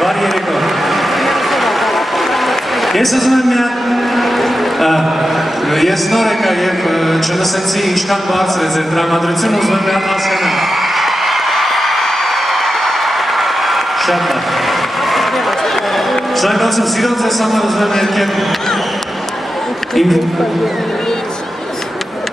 բարի երեկո։ Ես ուզում եմ միան ես նոր եկա եւ չլսեցի ինչքան բարձր է ձեր տրամադրությունը, ուզում եմ միան հասկանալ։ Շատ լավ։ Շնորհակալություն, սիրով ձեզ համար ուզում եմ երկել իմ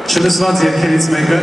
չլսված երկերից մեկը։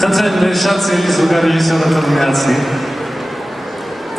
Խնդրեմ մեր շատ սիրելի զուգարեժիսորը թող միացնի։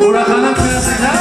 Ուրախանանք միասին, հա՞։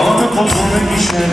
Անը փոխում եմ իշներ,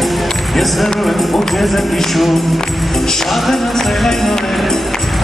ես հեռու եմ ու քեզ եմ իշում Շատ եմ ընծել այն օրերը,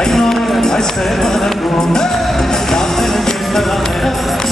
այն օրերը այստեղ անարգում Դատել եմ ես նրաները,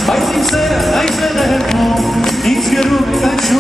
բայց իմ սերը այստեղ է հերվում Ինձ գերում է կաչում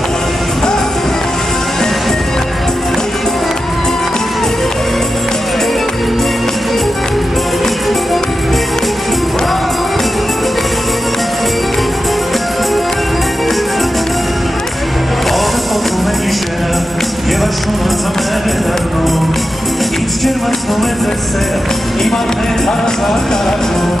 ջերմացնում է ձեր սերը Իմ ամեն հարասար կարակում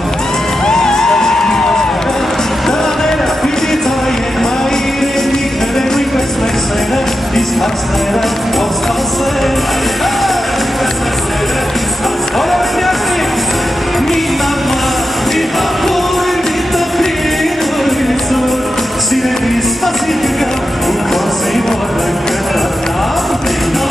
Դաները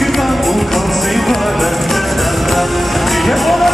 günah o kalsaydı benden Niye ona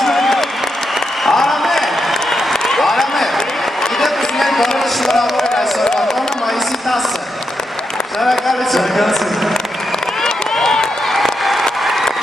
Շատ շնորհակալ։ Արամեն, Արամեն, գիտեք ուզում են բոլորը շնորհավոր են այսօրվա տոնը մայիսի 10-ը։ Շնորհակալություն։ Շնորհակալություն։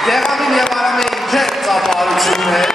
Դեղամին եւ Արամեի ջեր ծափահարություններ։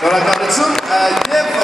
Շնորհակալություն եւ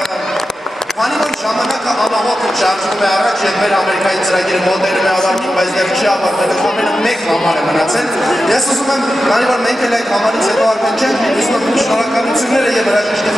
անաղոտ շարժվում է առաջ եւ մեր Ամերիկայի ծրագիրը մոտենում է ավարտին, բայց դեռ չի ավարտվել, ամենը մեկ համար է մնացել։ Ես ուզում եմ, քանի որ մենք էլ այդ համարից հետո արդեն չենք, ուզում եմ շնորհակալությունները եւ հրաժեշտի